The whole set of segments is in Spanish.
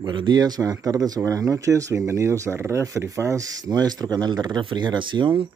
Buenos días, buenas tardes o buenas noches. Bienvenidos a RefriFast, nuestro canal de refrigeración.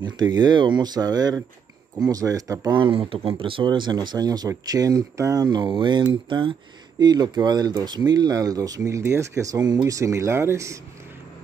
En este video vamos a ver cómo se destapaban los motocompresores en los años 80, 90 y lo que va del 2000 al 2010 que son muy similares.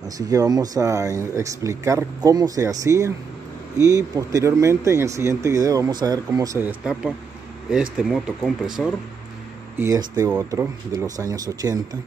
Así que vamos a explicar cómo se hacía y posteriormente en el siguiente video vamos a ver cómo se destapa este motocompresor y este otro de los años 80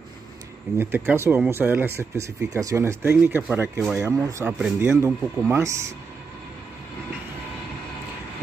en este caso vamos a ver las especificaciones técnicas para que vayamos aprendiendo un poco más.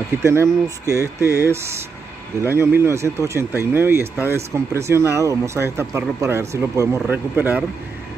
Aquí tenemos que este es del año 1989 y está descompresionado. Vamos a destaparlo para ver si lo podemos recuperar.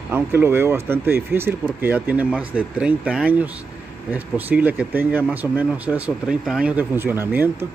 Aunque lo veo bastante difícil porque ya tiene más de 30 años. Es posible que tenga más o menos eso 30 años de funcionamiento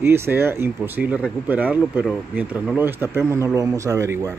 y sea imposible recuperarlo pero mientras no lo destapemos no lo vamos a averiguar.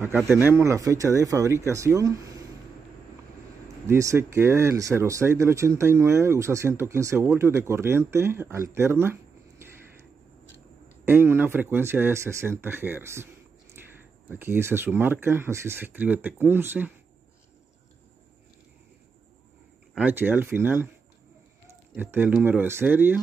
Acá tenemos la fecha de fabricación. Dice que es el 06 del 89 usa 115 voltios de corriente alterna en una frecuencia de 60 Hz. Aquí dice su marca así se escribe Tecunce. H al final. Este es el número de serie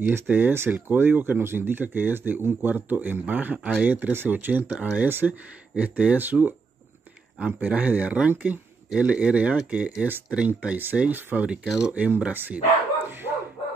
y este es el código que nos indica que es de un cuarto en baja AE1380AS este es su amperaje de arranque LRA que es 36 fabricado en Brasil.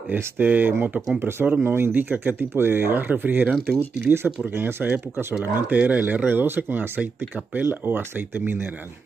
Este motocompresor no indica qué tipo de gas refrigerante utiliza porque en esa época solamente era el R12 con aceite capela o aceite mineral.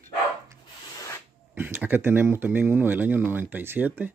Acá tenemos también uno del año 97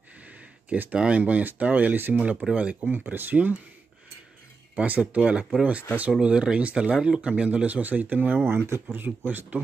está en buen estado ya le hicimos la prueba de compresión. Pasa todas las pruebas está solo de reinstalarlo cambiándole su aceite nuevo antes por supuesto.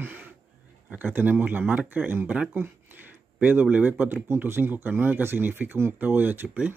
Acá tenemos la marca en Braco PW 4.5K9 que significa un octavo de HP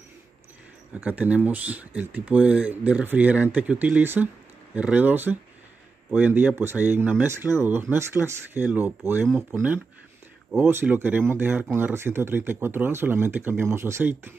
acá tenemos el tipo de, de refrigerante que utiliza R12 hoy en día pues hay una mezcla o dos mezclas que lo podemos poner o si lo queremos dejar con R134A solamente cambiamos su aceite.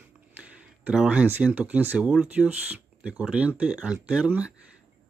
Trabaja en 115 voltios de corriente alterna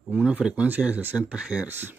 con una frecuencia de 60 Hz.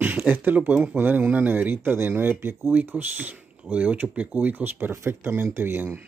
Este lo podemos poner en una neverita de 9 pies cúbicos o de 8 pies cúbicos perfectamente bien.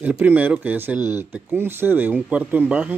El primero que es el Tecunce de un cuarto en baja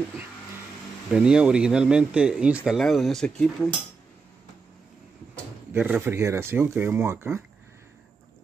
venía originalmente instalado en ese equipo de refrigeración que vemos acá.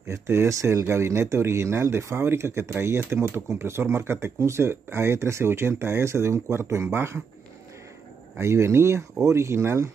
Este es el gabinete original de fábrica que traía este motocompresor marca Tecunce AE1380S de un cuarto en baja. Ahí venía, original.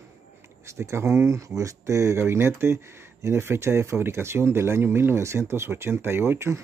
Este cajón o este gabinete tiene fecha de fabricación del año 1988.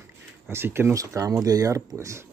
Así que nos acabamos de hallar pues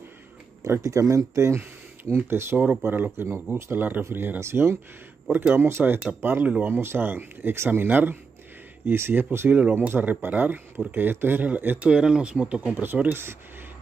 prácticamente un tesoro para los que nos gusta la refrigeración. Porque vamos a destaparlo y lo vamos a examinar y si es posible lo vamos a reparar porque esto, era, esto eran los motocompresores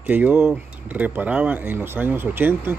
que yo reparaba en los años 80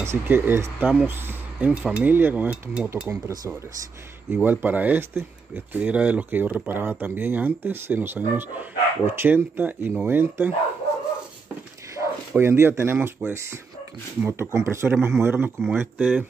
así que estamos en familia con estos motocompresores. Igual para este este era de los que yo reparaba también antes en los años 80 y 90 hoy en día tenemos pues motocompresores más modernos como este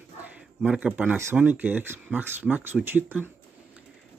marca Panasonic que es Max Maxuchita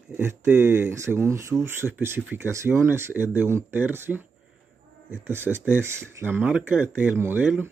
este, según sus especificaciones, es de un tercio. Esta es, este es la marca, este es el modelo.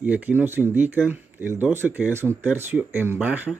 Y aquí nos indica el 12, que es un tercio en baja.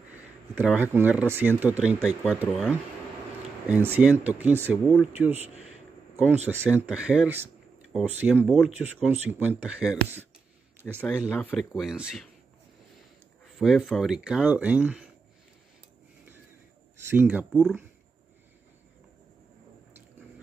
Y trabaja con R134A en 115 voltios con 60 Hz o 100 voltios con 50 Hz. Esa es la frecuencia. Fue fabricado en Singapur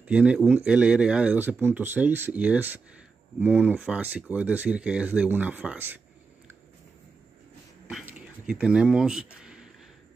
tiene un LRA de 12.6 y es monofásico, es decir que es de una fase. Aquí tenemos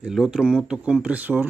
el otro motocompresor.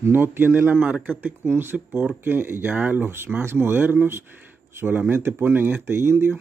No tiene la marca Tecunce porque ya los más modernos solamente ponen este indio,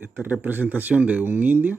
esta representación de un indio,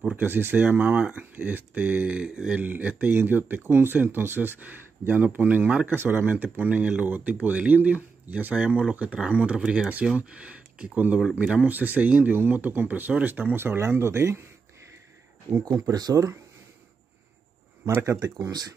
porque así se llamaba este, este indio Tecunce, entonces ya no ponen marca, solamente ponen el logotipo del indio. Ya sabemos los que trabajamos en refrigeración que cuando miramos ese indio un motocompresor estamos hablando de un compresor marca Tecunce.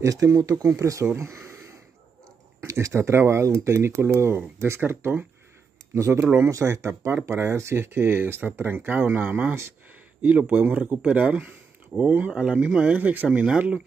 Este motocompresor está trabado, un técnico lo descartó. Nosotros lo vamos a destapar para ver si es que está trancado nada más y lo podemos recuperar o a la misma vez examinarlo,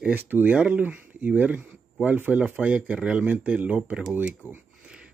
estudiarlo y ver cuál fue la falla que realmente lo perjudicó.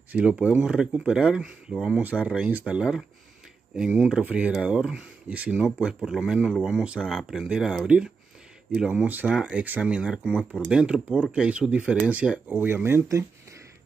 Si lo podemos recuperar, lo vamos a reinstalar en un refrigerador y si no, pues por lo menos lo vamos a aprender a abrir y lo vamos a examinar cómo es por dentro porque hay sus diferencias obviamente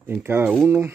en cada uno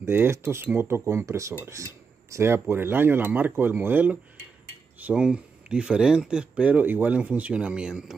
de estos motocompresores. Sea por el año, la marca o el modelo son diferentes pero igual en funcionamiento.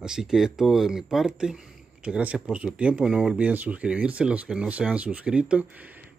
Así que es todo de mi parte. Muchas gracias por su tiempo. No olviden suscribirse los que no se han suscrito.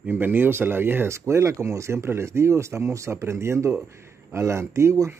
Bienvenidos a la vieja escuela como siempre les digo estamos aprendiendo a la antigua.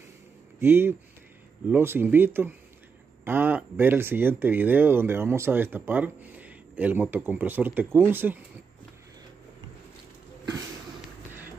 Y los invito a ver el siguiente video donde vamos a destapar el motocompresor Tecunce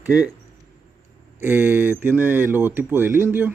que eh, tiene el logotipo del indio.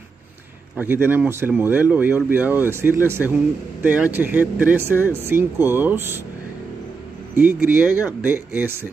Aquí tenemos el modelo, había olvidado decirles, es un THG 1352 YDS.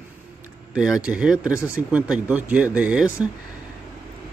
THG 1352 YDS.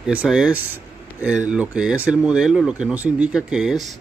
Esa es eh, lo que es el modelo, lo que nos indica que es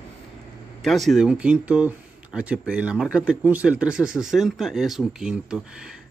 casi de un quinto HP. En la marca Tecunce el 1360 es un quinto.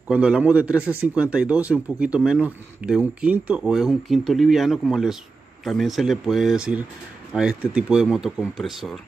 Cuando hablamos de 1352 es un poquito menos de un quinto o es un quinto liviano como les también se le puede decir a este tipo de motocompresor.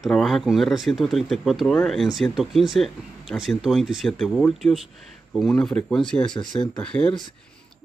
Trabaja con R134A en 115 a 127 voltios con una frecuencia de 60 Hz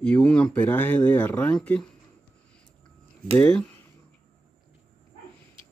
y un amperaje de arranque de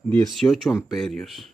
18 amperios.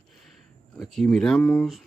Aquí miramos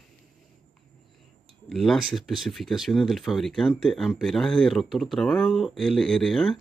las especificaciones del fabricante, amperaje de rotor trabado, LRA,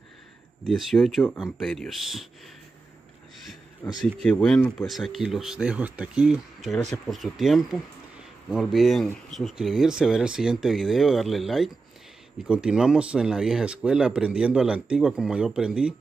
18 amperios. Así que bueno, pues aquí los dejo hasta aquí. Muchas gracias por su tiempo. No olviden suscribirse, ver el siguiente video, darle like. Y continuamos en la vieja escuela aprendiendo a la antigua como yo aprendí.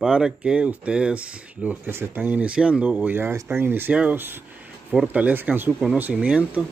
Para que ustedes, los que se están iniciando o ya están iniciados, fortalezcan su conocimiento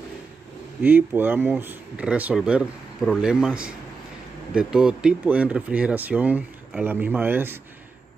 y podamos resolver problemas de todo tipo en refrigeración. A la misma vez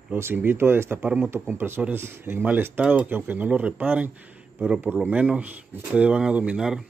los invito a destapar motocompresores en mal estado que aunque no lo reparen pero por lo menos ustedes van a dominar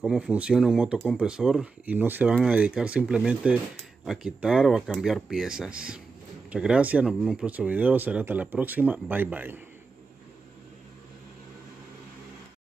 cómo funciona un motocompresor y no se van a dedicar simplemente a quitar o a cambiar piezas. Muchas gracias nos vemos en un próximo video será hasta la próxima bye bye